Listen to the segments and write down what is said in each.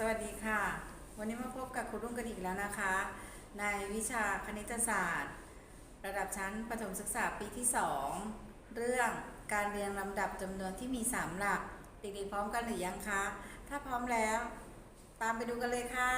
สวัสดีค่ะ วันนี้มาพบกับครูรุ่งกันอีกแล้วนะคะ ในวิชาคณิตศาสตร์ ระดับชั้นประถมศึกษาปีที่ 2 เรื่องการเรียงลำดับจำนวนที่มี 3 หลักเด็กๆพร้อมกันหรือยังคะ ถ้าพร้อมแล้ว ตามไปดูกันเลยค่ะ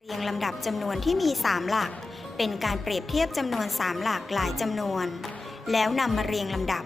เรียงลำดับจำนวนที่มี 3 หลัก เป็นการเปรียบเทียบจำนวน 3 หลักหลายจำนวน แล้วนำมาเรียงลำดับ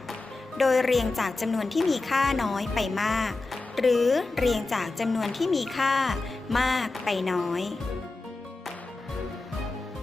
โดยเรียงจากจำนวนที่มีค่าน้อยไปมาก หรือเรียงจากจำนวนที่มีค่ามากไปน้อย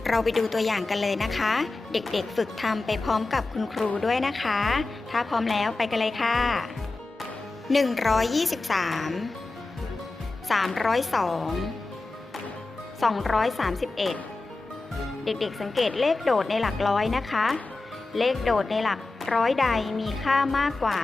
เราไปดูตัวอย่างกันเลยนะคะ เด็กๆฝึกทำไปพร้อมกับคุณครูด้วยนะคะ ถ้าพร้อมแล้วไปกันเลยค่ะ 123 302 231 เด็กๆสังเกตเลขโดดในหลักร้อยนะคะ เลขโดดในหลักร้อยใดมีค่ามากกว่า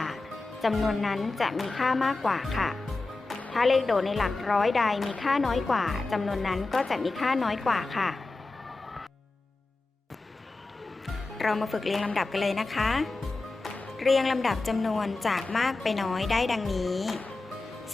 จำนวนนั้นจะมีค่ามากกว่าค่ะ ถ้าเลขโดดในหลักร้อยใดมีค่าน้อยกว่าจำนวนนั้นก็จะมีค่าน้อยกว่าค่ะ เรามาฝึกเรียงลำดับกันเลยนะคะ เรียงลำดับจำนวนจากมากไปน้อยได้ดังนี้ 302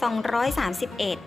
231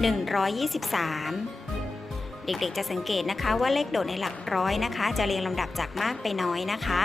123 เด็กๆ จะสังเกตนะคะว่าเลขโดดในหลักร้อยนะคะ จะเรียงลำดับจากมากไปน้อยนะคะ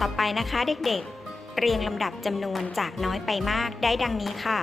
ต่อไปนะคะเด็กๆ เรียงลำดับจำนวนจากน้อยไปมากได้ดังนี้ค่ะ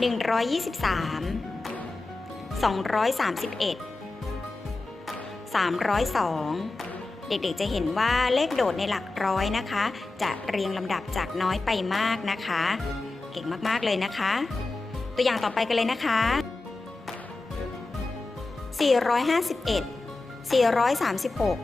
123 231 302 เด็กๆ จะเห็นว่าเลขโดดในหลักร้อยนะคะ จะเรียงลำดับจากน้อยไปมากนะคะ เก่งมากๆเลยนะคะ ตัวอย่างต่อไปกันเลยนะคะ 451 436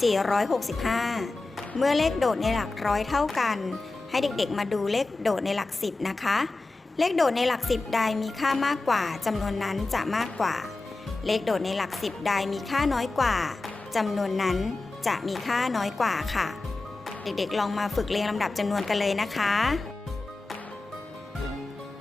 465 เมื่อเลขโดดในหลักร้อยเท่ากัน ให้เด็กๆมาดูเลขโดดในหลักสิบนะคะ เลขโดดในหลักสิบใดมีค่ามากกว่าจำนวนนั้นจะมากกว่า เลขโดดในหลักสิบใดมีค่าน้อยกว่าจำนวนนั้นจะมีค่าน้อยกว่าค่ะ เด็กๆ ลองมาฝึกเรียงลำดับจำนวนกันเลยนะคะ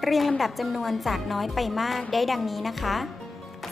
เรียงลำดับจำนวนจากน้อยไปมากได้ดังนี้นะคะ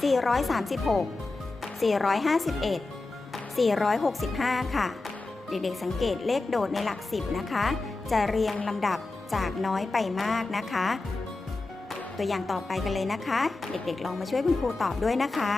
436 451 465 ค่ะ เด็กๆสังเกตเลขโดดในหลักสิบนะคะ จะเรียงลำดับจากน้อยไปมากนะคะ ตัวอย่างต่อไปกันเลยนะคะ เด็กๆลองมาช่วยคุณครูตอบด้วยนะคะ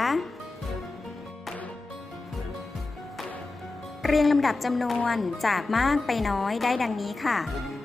เรียงลำดับจำนวนจากมากไปน้อยได้ดังนี้ค่ะ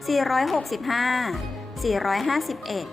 465 451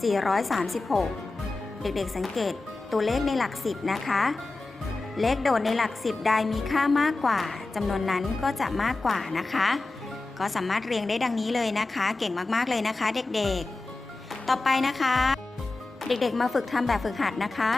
436 เด็กๆสังเกตตัวเลขในหลักสิบนะคะ เลขโดดในหลักสิบใดมีค่ามากกว่าจำนวนนั้นก็จะมากกว่านะคะ ก็สามารถเรียงได้ดังนี้เลยนะคะ เก่งมากๆเลยนะคะ เด็กๆ ต่อไปนะคะ เด็กๆมาฝึกทำแบบฝึกหัดนะคะ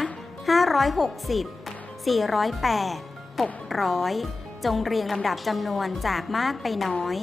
560 408 600 จงเรียงลำดับจำนวนจากมากไปน้อย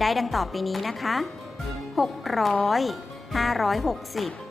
ได้ดังต่อไปนี้นะคะ 600 560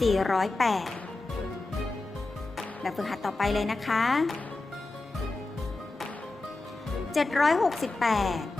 408 แบบฝึกหัดต่อไปเลยนะคะ 768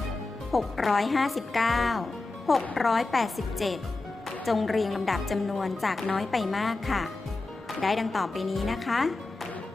659 687 จงเรียงลำดับจำนวนจากน้อยไปมากค่ะ ได้ดังต่อไปนี้นะคะ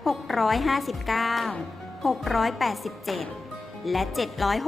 659 687 และ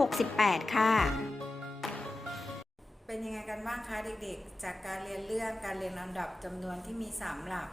768 ค่ะ เป็นยังไงกันบ้างคะเด็กๆ จากการเรียนเรื่องการเรียนลำดับจำนวนที่มี 3 หลัก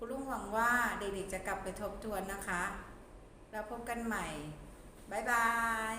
คุณลุงหวังว่าเด็กๆจะกลับไปทบทวนนะคะ แล้วพบกันใหม่ บ๊ายบาย